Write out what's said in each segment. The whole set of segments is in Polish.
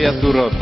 ja tu robię.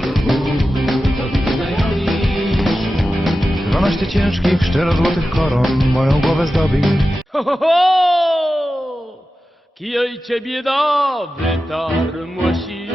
12 ciężkich, szczerozłotych koron moją głowę zdobi. Ho, ho, ho! Kijoj ciebie dobry tarmosi,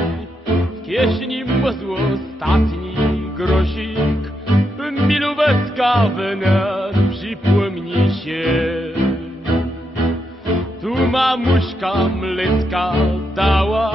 w kieszeni mazło ostatni grosik, milóweczka wnet przypomni się. Tu mamuśka mlecka dała,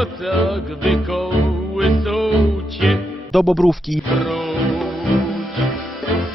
wolniocek wykołysał cię Do Bobrówki, wróć.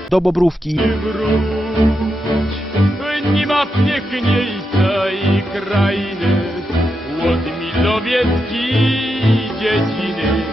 do Bobrówki. wróć. Nie ma piękniejszej krainy od Milowieckiej dziedziny.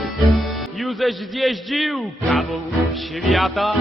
Józeś zjeździł kawał świata,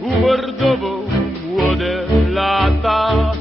umordował młode lata.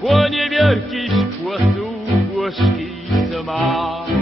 Płonie wielki śpłosu gorzki smak.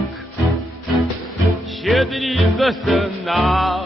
Zese na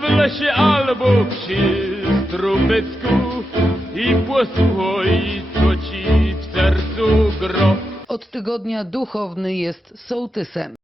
w lesie albo przy i co ci w sercu gro. Od tygodnia duchowny jest sołtysem.